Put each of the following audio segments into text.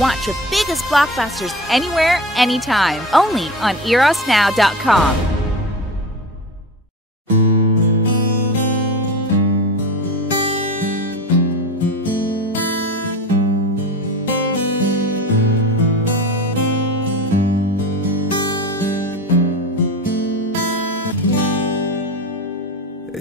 Watch the biggest blockbusters anywhere, anytime. Only on erosnow.com.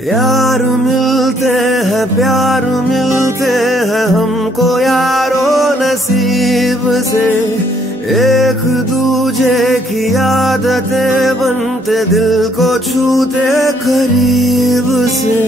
यार मिलते हैं प्यार मिलते हैं हमको यारो नसीब से एक दूजे की आदतें बनते दिल को छूते करीब से।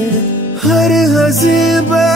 हर हँसी पे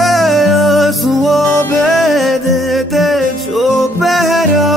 आंसुओं पे देते जो पहरा।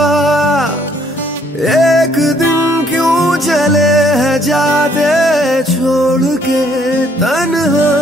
एक दिन क्यों चले है जाते छोड़ के तन्हा?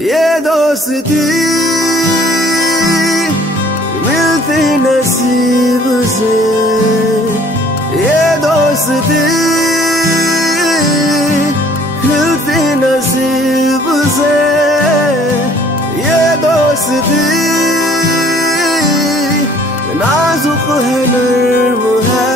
ये दोस्ती मिलती नसीब से ये दोस्ती मिलती नसीब से ये दोस्ती नाजुक है, नर्म है।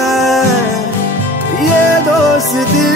ये दोस्ती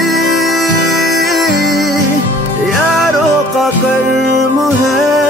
यारों का कर्म है।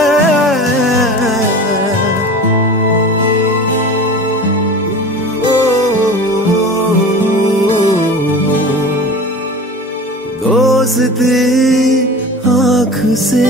से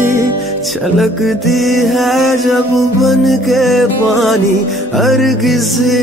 छलकती है जब बन के पानी, हर किसी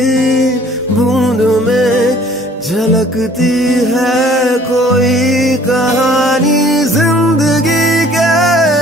बूंद में झलकती है कोई कहानी। ज़िंदगी के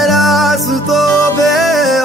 रास्तों पे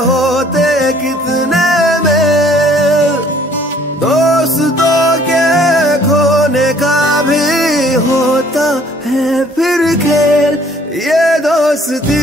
होते कितने में दोस्तों के खोने का भी होता है फिर खेल। ये दोस्ती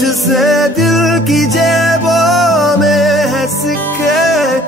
मुझसे दिल की जेबों में है सिक्के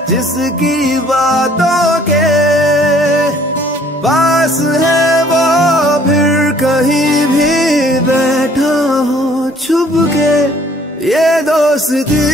जिसकी बातों के पास है वो फिर कहीं भी बैठा हो, छुप के ये दोस्ती।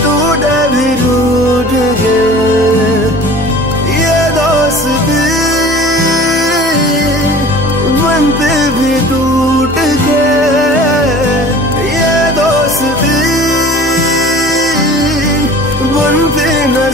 टूट भी टूट के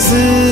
बनते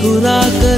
kuraka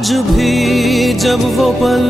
आज भी जब वो पल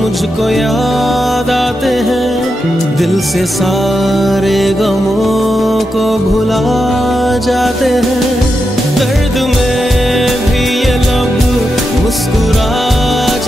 मुझको याद आते हैं, दिल से सारे गमों को भुला जाते हैं। दर्द में भी ये लम्ब मुस्कुरा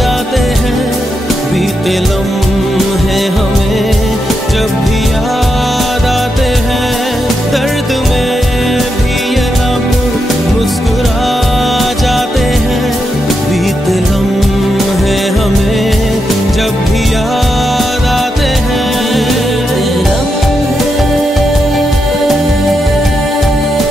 जाते हैं, बीते लम्ब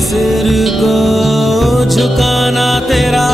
सिर को झुकाना तेरा,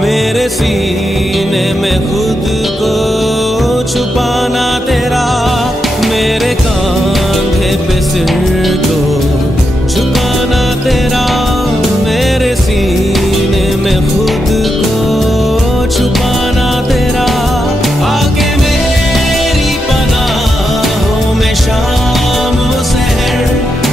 मेरे सीने में खुद को छुपाना तेरा, मेरे कांधे पे सिर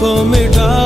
को मिटा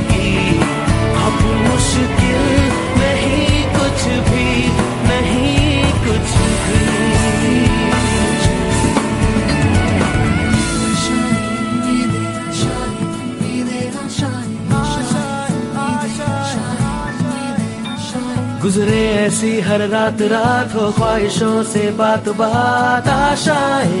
हर रात रात हो ख्वाहिशों से बात बात आशाएँ।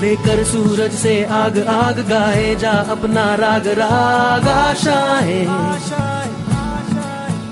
लेकर सूरज से आग आग गाए, जा अपना राग राग आशाएँ।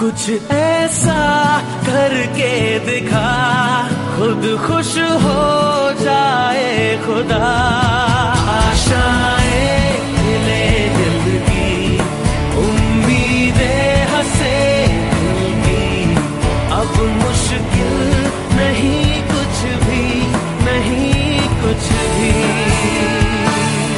कुछ ऐसा करके दिखा, खुद खुश हो जाए खुदा।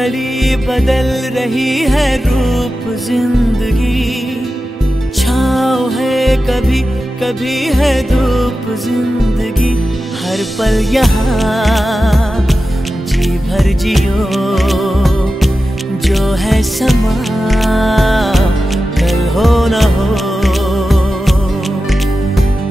घड़ी बदल रही है रूप ज़िंदगी। छाव है कभी कभी है धूप ज़िंदगी। हर पल यहाँ, जी भर जियो। जो है समा, कल हो न हो।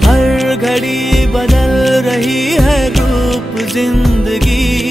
हर घड़ी बदल रही है रूप ज़िंदगी।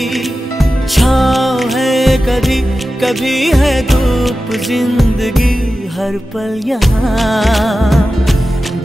कभी कभी है धूप ज़िंदगी हर पल यहाँ।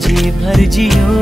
जी भर जियो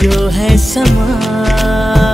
जो है समा।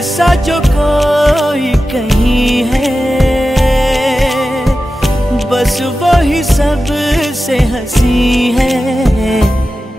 ऐसा जो कोई कहीं है। बस वही सबसे हँसी है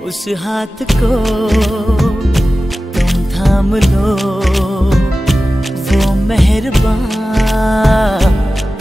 उस हाथ को। तुम थाम लो, वो मेहरबान,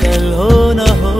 कल हो न हो,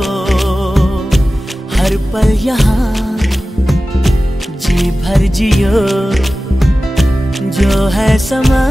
हर पल यहाँ। जी भर जियो, जो है समा।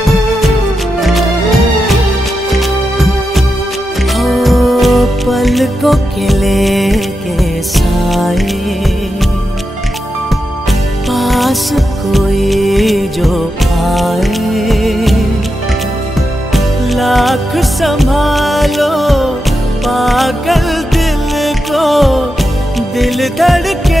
दिल धड़के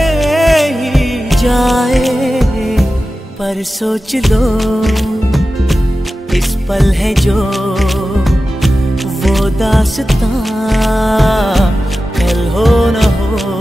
ही जाए, पर सोच लो, इस पल है जो वो दासता, कल हो न हो।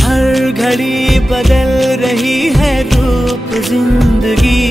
हर घड़ी बदल रही है रूप ज़िंदगी,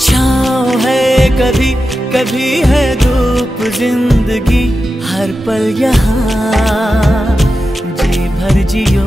छाँव है कभी कभी है धूप ज़िंदगी। हर पल यहाँ जी भर जियो,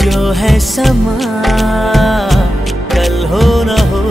जो है समा, कल हो न हो,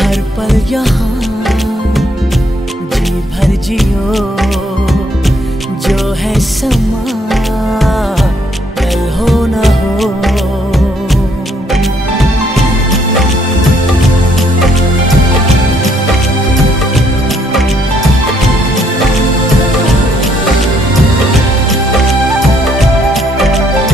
हर पल यहाँ जी भर जियो।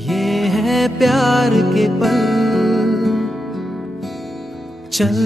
ये है प्यार के पल। चल,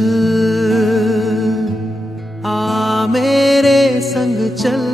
आ मेरे संग चल।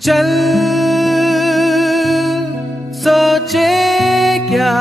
चल, सोचे क्या?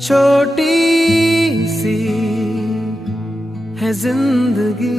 छोटी सी है ज़िंदगी।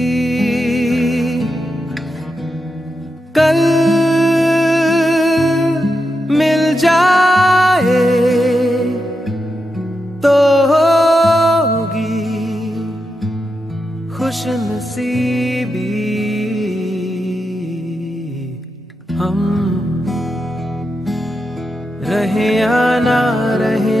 रहे या ना रहे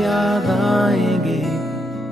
याद आएँगे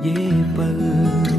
ये पल।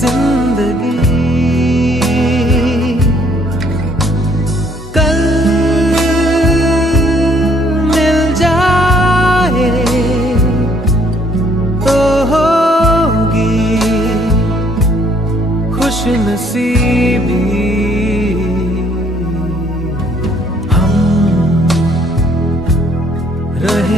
जिंदगी